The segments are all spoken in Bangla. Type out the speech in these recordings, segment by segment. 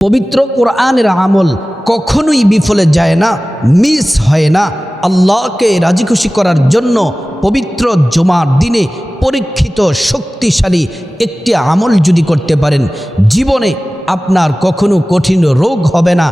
পবিত্র কোরআনের আমল কখনোই বিফলে যায় না, মিস হয় না। আল্লাহকে রাজি খুশি করার জন্য পবিত্র জমার দিনে পরীক্ষিত শক্তিশালী একটি আমল যদি করতে পারেন, জীবনে আপনার কখনো কঠিন রোগ হবে না।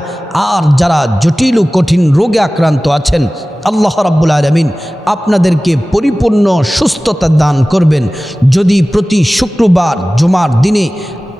আর যারা জটিল কঠিন রোগে আক্রান্ত আছেন, আল্লাহ রাব্বুল আলমিন আপনাদেরকে পরিপূর্ণ সুস্থতা দান করবেন। যদি প্রতি শুক্রবার জমার দিনে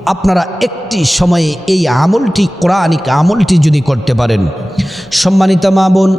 আপনারা একটি সময়ে এই আমলটি, কোরআনিক আমলটি যদি করতে পারেন। সম্মানিত মা বোন,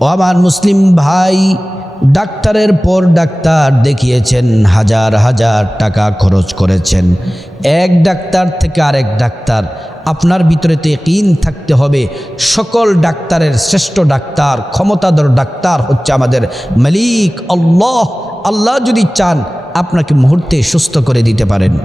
ও আমার মুসলিম ভাই, ডাক্তারের পর ডাক্তার দেখিয়েছেন, হাজার হাজার টাকা খরচ করেছেন। এক ডাক্তার থেকে আরেক ডাক্তার, আপনার ভিতরে তো কিন থাকতে হবে। সকল ডাক্তারের শ্রেষ্ঠ ডাক্তার, ক্ষমতাধর ডাক্তার হচ্ছে আমাদের মালিক আল্লাহ। আল্লাহ যদি চান, আপনাকে মুহূর্তে সুস্থ করে দিতে পারেন।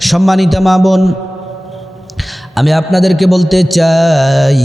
সম্মানিত মা বোন, আমি আপনাদেরকে বলতে চাই,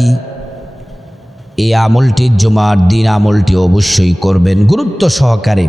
এই আমলটি জুমার দিন আমলটি অবশ্যই করবেন। গুরুত্ব সহকারে।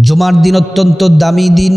জুমার দিন অত্যন্ত দামি দিন।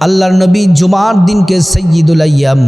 আল্লাহর নবী জুমার দিনকে সৈয়দুল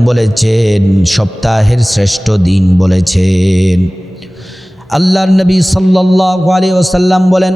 বলেছেন, সপ্তাহের শ্রেষ্ঠ দিন বলেছেন। আল্লাহর নবী সাল্লাহ আলী ওসাল্লাম বলেন,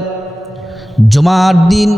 জুমার দিন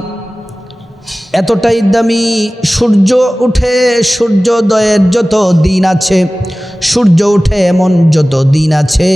এতটাই দামি সূর্য উঠে সূর্যোদয়ের যত দিন আছে, সূর্য উঠে এমন যত দিন আছে,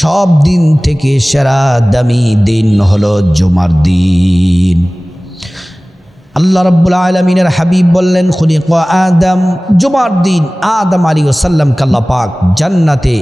সব দিন থেকে সেরা দামি দিন হলো জুমার দিন। আল্লাহ রব্বুল আলমিনের হাবিব বললেন, খুলিক আদম। জুমার দিন আদম আলী ওসাল্লাম কাল্লা পাক জান্নাতে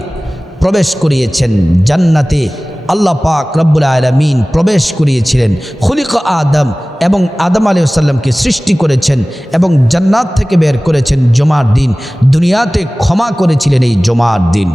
প্রবেশ করিয়েছেন। জান্নাতে আল্লাহ পাক রব্বুল আলমিন প্রবেশ করিয়েছিলেন। খুলিক আদম এবং আদম আলী সাল্লামকে সৃষ্টি করেছেন এবং জান্নাত থেকে বের করেছেন জমার দিন। দুনিয়াতে ক্ষমা করেছিলেন এই জমার দিন।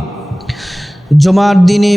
জমার দিনে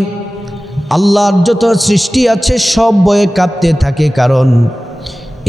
আল্লাহর যত সৃষ্টি আছে সব বয়ে কাঁপতে থাকে কারণ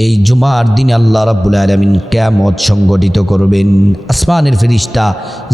এই জুমার দিনে আল্লাহ রাব্বুল আলমিন কেয়ামত সংগঠিত করবেন। আসমানের ফিরিস্তা,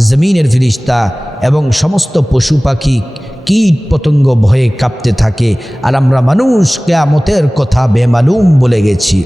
জমিনের ফিরিস্তা এবং সমস্ত পশু পাখি কীট পতঙ্গ ভয়ে কাঁপতে থাকে আর আমরা মানুষ কেয়ামতের কথা বেমালুম বলে গেছি।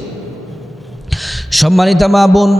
সম্মানিতা মা বোন,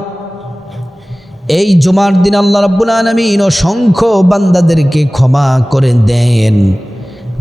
এই জুমার দিন আল্লাহ রাব্বুল আলমিন অসংখ্য বান্দাদেরকে ক্ষমা করে দেন।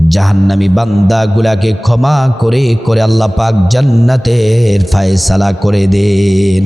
জাহান্নামী বান্দাগুলাকে ক্ষমা করে করে আল্লাহ পাক জান্নাতের ফায়সালা করে দেন।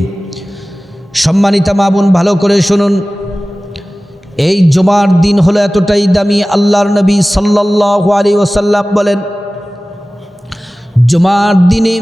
সম্মানিতা মা বোন, ভালো করে শুনুন। এই জমার দিন হলো এতটাই দামি আল্লাহর নবী সাল্লাহ আলী ওসাল্লাম বলেন জমার দিনে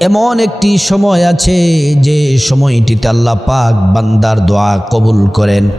এমন একটি সময় আছে যে সময়টিতে আল্লাহ পাক বান্দার দোয়া কবুল করেন।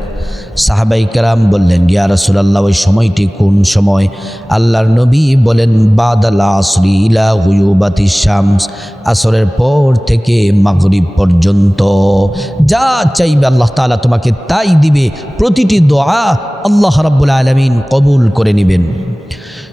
সাহাবাই কারাম বললেন, ইয়া রসুলাল্লাহ, ওই সময়টি কোন সময়? আল্লাহর নবী বলেন, বাদাল আসরি হুয়ুবাতি শামস, আসরের পর থেকে মাগরিব পর্যন্ত। যা চাইবে আল্লাহ তাআলা তোমাকে তাই দিবে। প্রতিটি দোয়া আল্লাহ রাব্বুল আলমিন কবুল করে নেবেন।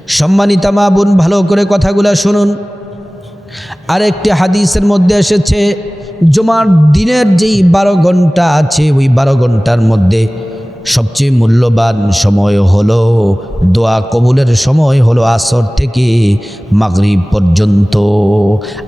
সম্মানিতা মা বোন, ভালো করে কথাগুলো শুনুন। আরেকটি হাদিসের মধ্যে এসেছে, জুমার দিনের যেই বারো ঘণ্টা আছে, ওই বারো ঘণ্টার মধ্যে সবচেয়ে মূল্যবান সময় হলো, দোয়া কবুলের সময় হলো আসর থেকে মাগরিব পর্যন্ত।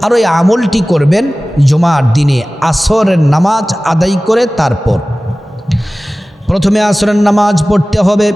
আর ওই আমলটি করবেন জুমার দিনে আসরের নামাজ আদায় করে তারপর। প্রথমে আসরের নামাজ পড়তে হবে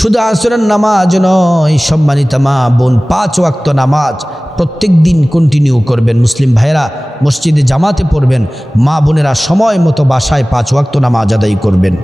শুধু আসরের নামাজ নয়, সম্মানিত মা বোন, পাঁচ ওয়াক্ত নামাজ প্রত্যেক দিন কন্টিনিউ করবেন। মুসলিম ভাইরা মসজিদে জামাতে পড়বেন, মা বোনেরা সময় মতো বাসায় পাঁচ ওয়াক্ত নামাজ আদায় করবেন।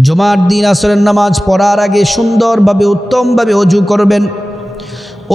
জমার দিন আসরের নামাজ পড়ার আগে সুন্দরভাবে, উত্তমভাবে অজু করবেন।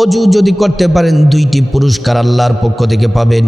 অজু যদি করতে পারেন, দুইটি পুরস্কার আল্লাহর পক্ষ থেকে পাবেন।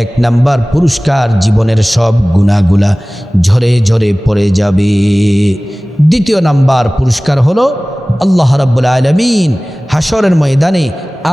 এক নাম্বার পুরস্কার জীবনের সব গুণাগুলা ঝরে ঝরে পড়ে যাবে। দ্বিতীয় নাম্বার পুরস্কার হলো আল্লাহ রাব্বুল আলমিন হাসরের ময়দানে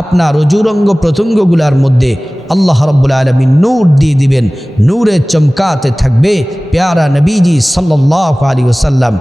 আপনার অজুরঙ্গ প্রত্যঙ্গগুলার মধ্যে আল্লাহ রব্বুল আলমিন নূর দিয়ে দিবেন। নূরে চমকাতে থাকবে পেয়ারা নবীজি সাল্লাহ আলী ওসাল্লাম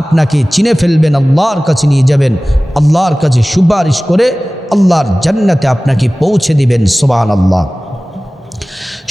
আপনাকে চিনে ফেলবেন, আল্লাহর কাছে নিয়ে যাবেন। আল্লাহর কাছে সুপারিশ করে আল্লাহর জান্নাতে আপনাকে পৌঁছে দিবেন সোবান আল্লাহ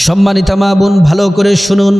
সম্মানিত মা বোন, ভালো করে শুনুন।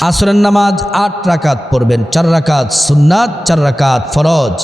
আসরের নামাজ আট রাকাত পড়বেন, চার রাকাত সুন্নাত, চার রাকাত ফরজ।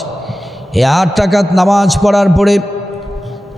এই আট রাকাত নামাজ পড়ার পরে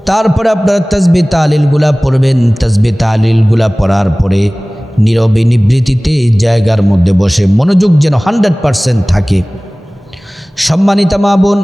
তারপরে আপনারা তসবি তালিলগুলা পড়বেন। তসবি তালিলগুলা পড়ার পরে নীরবে নিবৃত্তিতে জায়গার মধ্যে বসে মনোযোগ যেন হান্ড্রেড পারসেন্ট থাকে। সম্মানিতা মা বোন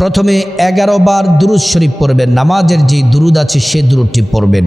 প্রথমে এগারো বার দুরুদ শরীফ পড়বেন, নামাজের যে দুরুদ আছে সে দুরুদটি পড়বেন।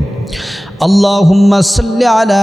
আল্লাহুম্মা সাল্লি আলা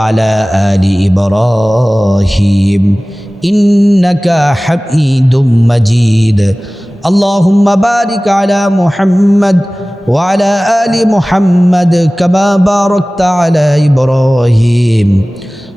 আলা ইন্নাকা হামিদুম মাজিদ। اللهم بارك على محمد وعلى آل محمد كما باركت على إبراهيم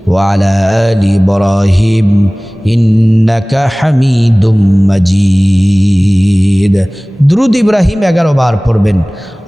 وعلى آل إبراهيم إنك حميد مجيد দ্রুদ ইব্রাহিম এগারো বার পড়বেন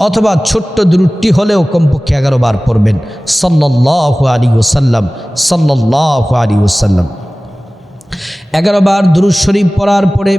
অথবা ছোট্ট দ্রুদটি হলেও কমপক্ষে এগারো বার পড়বেন সাল্লাহ আলী ওসাল্লাম সাল্লাহ আলী ওসাল্লাম এগারো বার দুরুদ শরীফ পড়ার পরে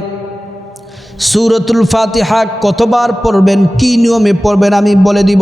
সুরতুল ফাতিহা কতবার পড়বেন, কি নিয়মে পড়বেন আমি বলে দিব।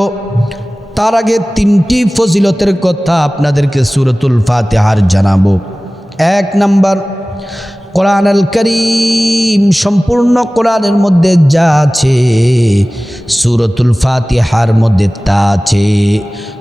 তার আগে তিনটি ফজিলতের কথা আপনাদেরকে সুরতুল ফাতিহার জানাব। এক নাম্বার কোরআন আল করিম সম্পূর্ণ কোরআনের মধ্যে যা আছে, সুরতুল ফাতিহার মধ্যে তা আছে।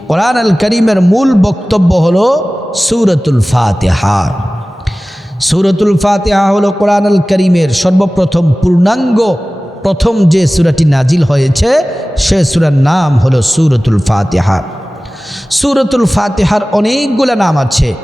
কোরআন আল করিমের মূল বক্তব্য হলো সুরতুল ফাতিহা। সুরতুল ফাতেহা হলো কোরআন আল করিমের সর্বপ্রথম পূর্ণাঙ্গ, প্রথম যে সুরাটি নাজিল হয়েছে, সে সুরার নাম হলো সুরতুল ফাতেহা। সুরতুল ফাতেহার অনেকগুলো নাম আছে।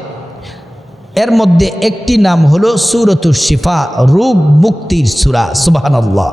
এর মধ্যে একটি নাম হলো সুরতুল শিফা রোগ মুক্তির সুরা সুবাহান্লাহ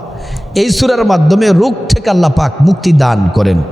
এই সুরার মাধ্যমে রোগ থেকে আল্লাহ পাক মুক্তি দান করেন।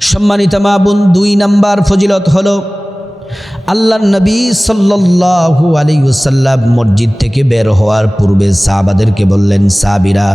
সম্মানিত মাবুন দুই নাম্বার ফজিলত হলো আল্লাহ নবী সাল্লাল্লাহু আলাইহি ওয়াসাল্লাম মসজিদ থেকে বের হওয়ার পূর্বে সাহাবাদেরকে বললেন সাবিরা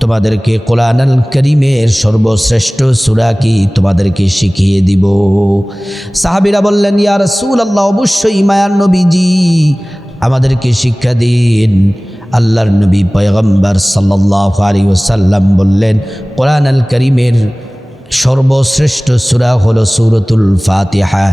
তোমাদেরকে কোরআন আল করিমের সর্বশ্রেষ্ঠ সূরা কি তোমাদেরকে শিখিয়ে দিব? সাহাবিরা বললেন ইয়ার সুল আল্লাহ অবশ্যই মায়ার নবীজি, আমাদেরকে শিক্ষা দিন। আল্লাহর নবী পয়গম্বর সাল্লাল্লাহু আলাইহি ওয়াসাল্লাম বললেন কোরআন আল করিমের সর্বশ্রেষ্ঠ সুরা হল সুরতুল ফাতিহা।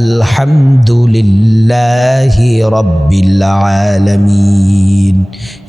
আলহামদুলিল্লাহি রব্বিল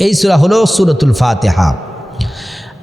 এই সুরা হলো সুরতুল ফাতিহা।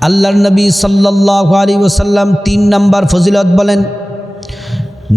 আল্লাহর নবী সাল্লাল্লাহু আলাইহি ওয়াসাল্লাম তিন নাম্বার ফজিলত বলেন,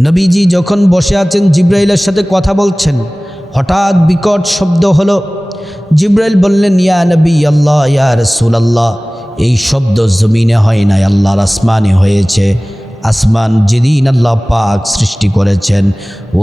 নবীজি যখন বসে আছেন, জিব্রাইলের সাথে কথা বলছেন, হঠাৎ বিকট শব্দ হলো। জিব্রাইল বললেন, ইয়া নবী আল্লাহ, ইয়া রসুল আল্লাহ এই শব্দ জমিনে হয় নাই, আল্লাহর আসমানে হয়েছে। আসমান যেদিন আল্লাহ পাক সৃষ্টি করেছেন,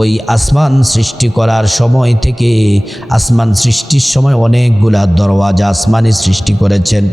ওই আসমান সৃষ্টি করার সময় থেকে আসমান সৃষ্টির সময় অনেকগুলা দরওয়াজা আসমানে সৃষ্টি করেছেন।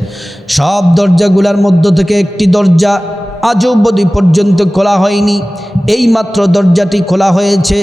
সব দরজাগুলার মধ্য থেকে একটি দরজা আজও অবধি পর্যন্ত খোলা হয়নি। এই মাত্র দরজাটি খোলা হয়েছে।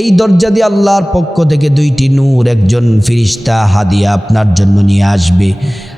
এই দরজা দিয়ে আল্লাহর পক্ষ থেকে দুইটি নূর, একজন ফিরিস্তা, হাদিয়া আপনার জন্য নিয়ে আসবে।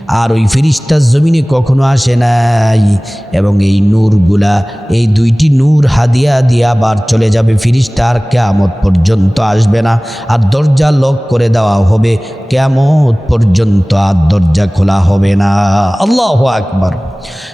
আর ওই ফিরিস্তার জমিনে কখনো আসে নাই। এবং এই নূরগুলা, এই দুইটি নূর হাদিয়া দিয়ে আবার চলে যাবে ফিরিস্তা, আর কেয়ামত পর্যন্ত আসবে না। আর দরজা লক করে দেওয়া হবে, কেয়ামত পর্যন্ত আর দরজা খোলা হবে না। আল্লাহ আকবার।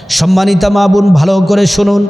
সম্মানিতা মাবুন ভালো করে শুনুন।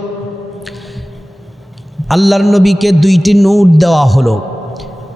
আল্লাহর নবীকে দুইটি নূর দেওয়া হলো।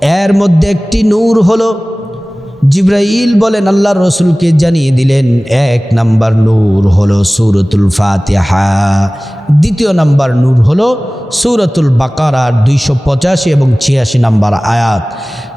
এর মধ্যে একটি নূর হলো জিব্রাইল বলেন আল্লাহ রসুলকে জানিয়ে দিলেন, এক নাম্বার নূর হলো সুরতুল ফাতেহা। দ্বিতীয় নাম্বার নূর হলো সুরতুল বাকারার দুইশো পঁচাশি এবং ছিয়াশি নাম্বার আয়াত।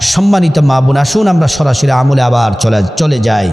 সম্মানিত মা বোন, আসুন আমরা সরাসরি আমলে আবার চলে চলে যাই।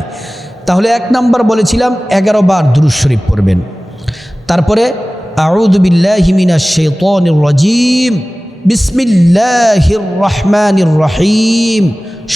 তাহলে এক নাম্বার বলেছিলাম, এগারো বার দুরুজ শরীফ পড়বেন। তারপরে আউদ বিল্লাহিমিনা শেতনির রাজিম রহিম।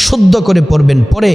শুদ্ধ করে পড়বেন পরে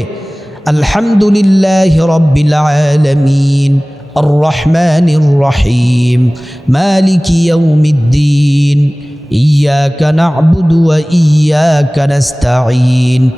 আলহামদুলিল্লাহ রব্বিল আলামিন الرحمن الرحيم مالك يوم الدين إياك نعبد وإياك نستعين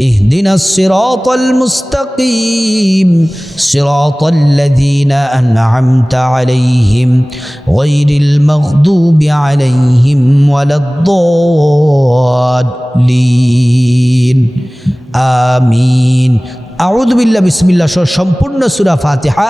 اهدنا الصراط المستقيم صراط الذين أنعمت عليهم غير المغضوب عليهم ولا الضالين আমিন। আউদুবিল্লা বিসমিল্লা সহ সম্পূর্ণ সুরা ফাতিহা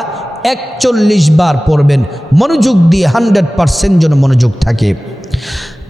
একচল্লিশ বার পড়বেন। মনোযোগ দিয়ে হান্ড্রেড পারসেন্ট যেন মনোযোগ থাকে।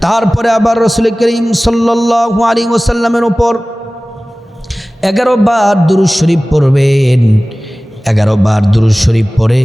তারপরে আবার রসুল করিম সাল্লাহ আলী ওসাল্লামের ওপর এগারো বার দুরু শরীফ পড়বেন। এগারো বার দুরুদ শরীফ পরে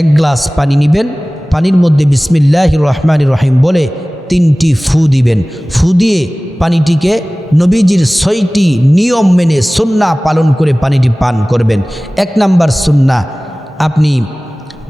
এক গ্লাস পানি নেবেন। পানির মধ্যে বিসমিল্লাহ রহমান রহিম বলে তিনটি ফু দিবেন। ফু দিয়ে পানিটিকে নবীজির ছয়টি নিয়ম মেনে সুন্না পালন করে পানিটি পান করবেন। এক নাম্বার সুন্না আপনি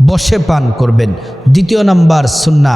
বসে পান করবেন। দ্বিতীয় নাম্বার সুন্না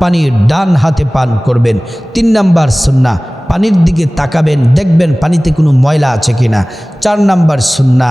পানির ডান হাতে পান করবেন। তিন নাম্বার সুন্না পানির দিকে তাকাবেন, দেখবেন পানিতে কোনো ময়লা আছে কিনা। চার নাম্বার সুন্না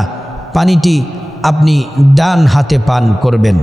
পানিটি আপনি ডান হাতে পান করবেন।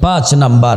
পাঁচ নাম্বার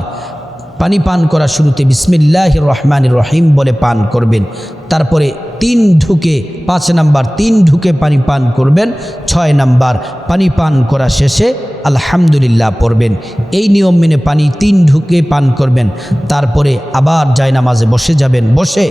পানি পান করা শুরুতে বিসমিল্লাহ রহমান রহিম বলে পান করবেন। তারপরে তিন ঢুকে, পাঁচ নাম্বার তিন ঢুকে পানি পান করবেন। ছয় নাম্বার পানি পান করা শেষে আলহামদুলিল্লাহ পড়বেন। এই নিয়ম মেনে পানি তিন ঢুকে পান করবেন। তারপরে আবার জায়নামাজে বসে যাবেন। বসে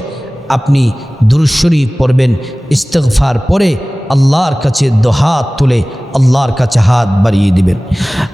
আপনি দুরুশ্বরী পড়বেন ইস্তফার পরে আল্লাহর কাছে দোহাত তুলে আল্লাহর কাছে হাত বাড়িয়ে দিবেন।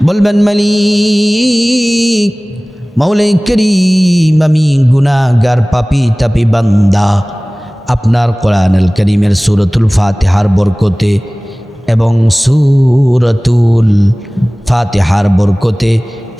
বলবেন, মালিক মৌলাই করিম, আমি গুনাগার পাপি তাপি বান্দা। আপনার কোরআনুল করিমের সুরতুল ফাতেহার বরকতে এবং সুরতুল ফাতেহার বরকতে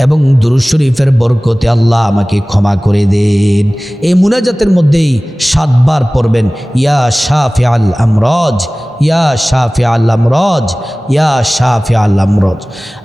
এবং দুরুদ শরীফের বরকতে আল্লাহ আমাকে ক্ষমা করে দেন। এই মুনাজাতের মধ্যেই সাতবার পড়বেন, ইয়া শাফি আল আমরজ, ইয়া শাফি আল আমরজ, ইয়া শাফি আল আমরজ।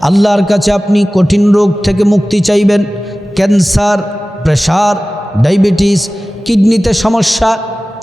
আল্লাহর কাছে আপনি কঠিন রোগ থেকে মুক্তি চাইবেন ক্যান্সার, প্রেশার, ডায়াবেটিস, কিডনিতে সমস্যা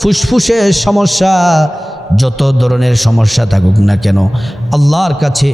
ফুসফুসের সমস্যা, যত ধরনের সমস্যা থাকুক না কেন, আল্লাহর কাছে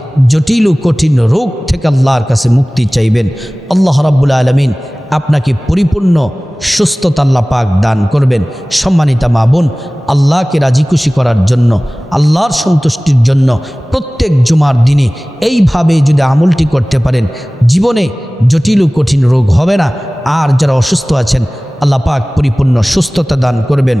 জটিল ও কঠিন রোগ থেকে আল্লাহর কাছে মুক্তি চাইবেন। আল্লাহ রাব্বুল আলমিন আপনাকে পরিপূর্ণ সুস্থতা আল্লাহ পাক দান করবেন। সম্মানিতা মা বোন, আল্লাহকে রাজি খুশি করার জন্য, আল্লাহর সন্তুষ্টির জন্য প্রত্যেক জুমার দিনে এইভাবে যদি আমলটি করতে পারেন, জীবনে জটিল ও কঠিন রোগ হবে না। আর যারা অসুস্থ আছেন, আল্লাহ পাক পরিপূর্ণ সুস্থতা দান করবেন।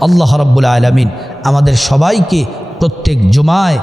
আল্লাহ রব্বুল আলমিন আমাদের সবাইকে প্রত্যেক জুমায়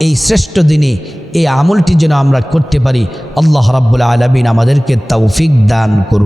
এই শ্রেষ্ঠ দিনে এই আমলটি যেন আমরা করতে পারি আল্লাহ রাব্বুল আলমিন আমাদেরকে তৌফিক দান করুন।